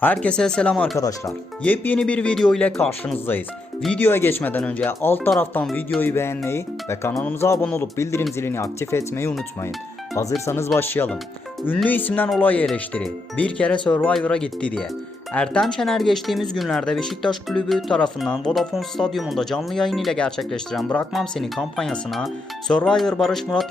Herkese selam arkadaşlar. Yepyeni bir video ile karşınızdayız. Videoya geçmeden önce alt taraftan videoyu beğenmeyi ve kanalımıza abone olup bildirim zilini aktif etmeyi unutmayın. Hazırsanız başlayalım. Ünlü isimden olay eleştiri. Bir kere Survivor'a gitti diye. Ertem Şener geçtiğimiz günlerde Beşiktaş Kulübü tarafından Vodafone Stadyumunda canlı yayın ile gerçekleştiren Bırakmam Seni kampanyasına Survivor Barış Murat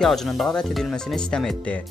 Yağcı'nın davet edilmesini istem etti.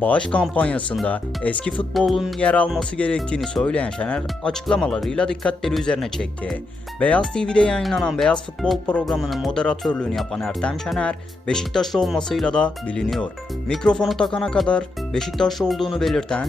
Bağış kampanyasında eski futbolun yer alması gerektiğini söyleyen Şener açıklamalarıyla dikkatleri üzerine çekti. Beyaz TV'de yayınlanan Beyaz Futbol programının moderatörlüğünü yapan Ertem Şener, Beşiktaşlı olmasıyla da biliniyor. Mikrofonu takana kadar Beşiktaşlı olduğunu belirten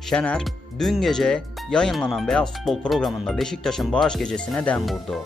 Şener, dün gece yayınlanan Beyaz Futbol programında Beşiktaş'ın bağış gecesine dem vurdu.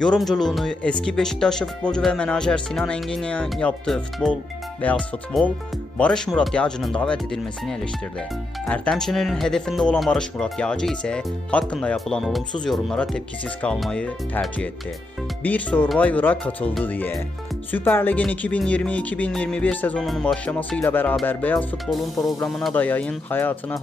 Yorumculuğunu eski Beşiktaşlı futbolcu ve menajer Sinan Engin'in yaptığı futbol Beyaz Futbol, Barış Murat Yağcı'nın davet edilmesini eleştirdi. Ertem Şener'in hedefinde olan Barış Murat Yağcı ise hakkında yapılan olumsuz yorumlara tepkisiz kalmayı tercih etti. Bir Survivor'a katıldı diye. Süper Lig'in 2020-2021 sezonunun başlamasıyla beraber Beyaz Futbol'un programına da yayın hayatına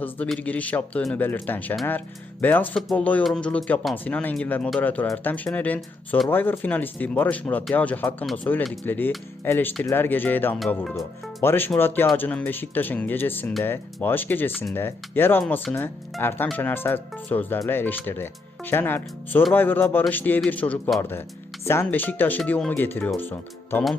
hızlı bir giriş yaptığını belirten Şener, Beyaz Futbol'da yorumculuk yapan Sinan Engin ve moderatör Ertem Şener'in Survivor finalisti Barış Murat Yağcı hakkında söyledikleri eleştiriler geceye damga vurdu. Barış Murat Yağcı'nın Beşiktaş'ın gecesinde, bağış gecesinde yer almasını Ertem Şener sert sözlerle eleştirdi. Şener, Survivor'da Barış diye bir çocuk vardı. Sen Beşiktaşlı diye onu getiriyorsun. Tamam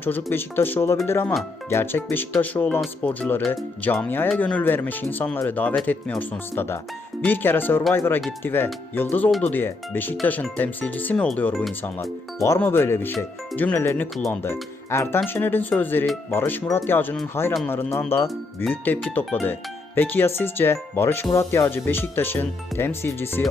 çocuk Beşiktaşlı olabilir ama gerçek Beşiktaşlı olan sporcuları, camiaya gönül vermiş insanları davet etmiyorsun stada. Bir kere Survivor'a gitti ve yıldız oldu diye Beşiktaş'ın temsilcisi mi oluyor bu insanlar? Var mı böyle bir şey? Cümlelerini kullandı. Ertem Şener'in sözleri Barış Murat Yağcı'nın hayranlarından da büyük tepki topladı. Peki ya sizce Barış Murat Yağcı Beşiktaş'ın temsilcisi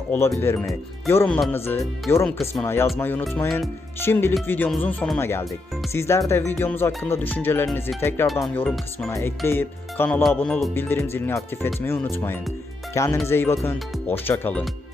olabilir mi? Yorumlarınızı yorum kısmına yazmayı unutmayın. Şimdilik videomuzun sonuna geldik. Sizler de videomuz hakkında düşüncelerinizi tekrardan yorum kısmına ekleyip kanala abone olup bildirim zilini aktif etmeyi unutmayın. Kendinize iyi bakın, hoşçakalın.